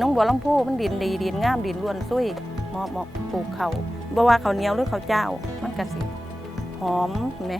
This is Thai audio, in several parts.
น้องบัวลำพูมันดินดีดินงามดินล้วนซุยเหมาะเหมาะปลูกเขาบ่ว่าเขาเหนียวหรือเขาเจ้า มันก็สิหอมเห็นไหม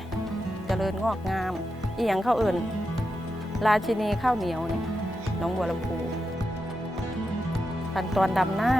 เจริญงอกงาม อีหยังข้าวอื่น ราชินีข้าวเหนียวเนี่ยน้องบัวลำพูพันตอนดำหน้า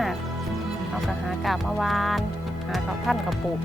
เอากระหากาบมาวาน หากับท่านกับปลูก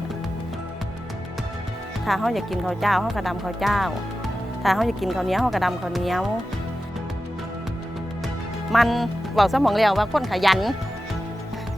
ถ้าเขาอยากกินข้าวเจ้าเขากระดำข้าวเจ้า ถ้าเขาอยากกินข้าวเหนียวเขากระดำข้าวเหนียว มันบอกสมองเรียวว่าคนขยัน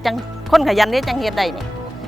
จังคนขยันได้จังเฮ็ดได้นี่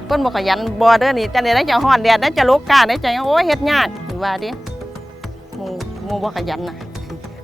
คนบ่ขยันบ่เด้อนี่จังได้จะฮ้อนแดดได้จะลกกาได้จะโอ้ยเฮ็ดยากว่าดิหมู่หมู่บ่ขยันน่ะ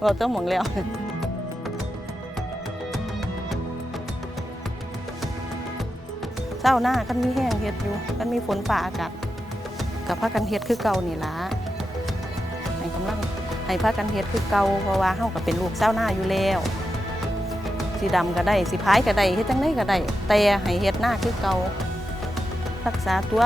บอกสมองเรียวเช้าหน้าคันมีแห้งเฮ็ดอยู่คันมีฝนฟ้าอากาศกับพากันเฮ็ดคือเก่านี่ล่ะให้กำลังให้พากันเฮ็ดคือเก่าเพราะว่าเฮาก็เป็นลูกเช้าหน้าอยู่แล้ว สีดำก็ได้ สีพายก็ได้เฮ็ดจังไดก็ได้ แต่ให้เฮ็ดหน้าคือเก่ารักษาตัว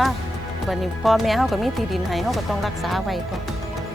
บัดนี้พ่อแม่เฮาก็มีที่ดินให้เฮาก็ต้องรักษาไว้ตัว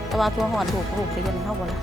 แต่ว่าตัวหอดลูกลูกสิเฮ็ดให้เฮาบ่ล่ะ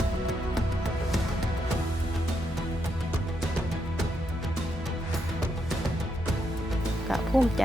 ก็ภูมิใจ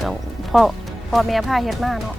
ก็พ่อพ่อแม่พาเฮ็ดมาเนาะ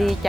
ดีใจ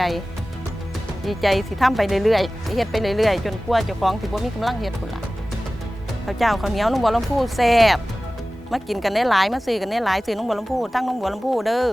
ดีใจสิทำไปเรื่อยๆสิเฮ็ดไปเรื่อยๆ จนกว่าเจ้าของสิบ่มีกำลังเฮ็ดพุ่นล่ะ ข้าวเจ้าข้าวเหนียวน้องบัวลำพูแซ่บมากินกันได้หลายมาซื้อกันได้หลายซื้อน้องบัวลำพูตั้งน้องบัวลำพูเด้อ